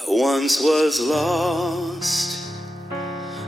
I once was lost,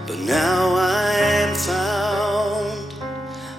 but now I am found.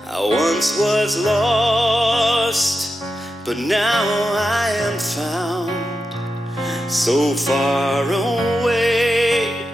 I once was lost, but now I am found. So far away,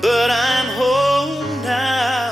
but I'm home now.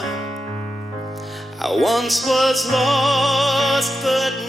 I once was lost, but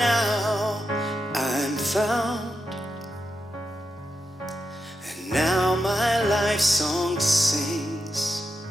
life song sings.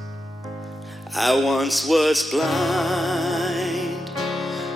I once was blind,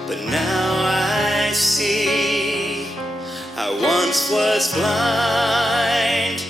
but now I see. I once was blind,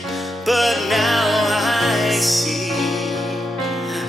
but now I see.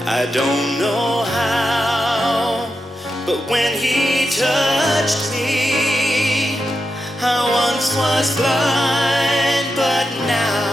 I don't know how, but when he touched me, I once was blind, but now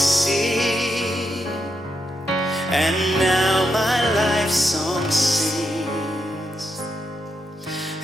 see. And now my life song sings.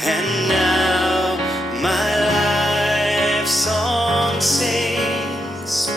And now my life song sings.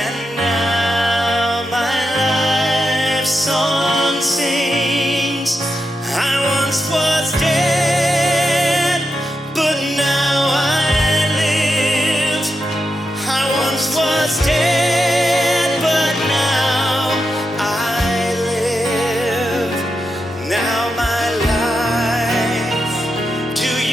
And now my life song sings. I once was dead,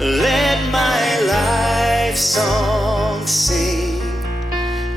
Let my life song sing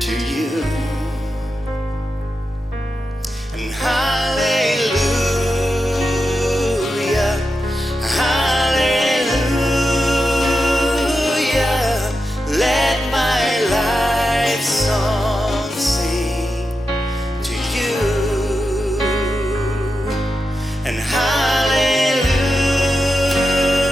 to you.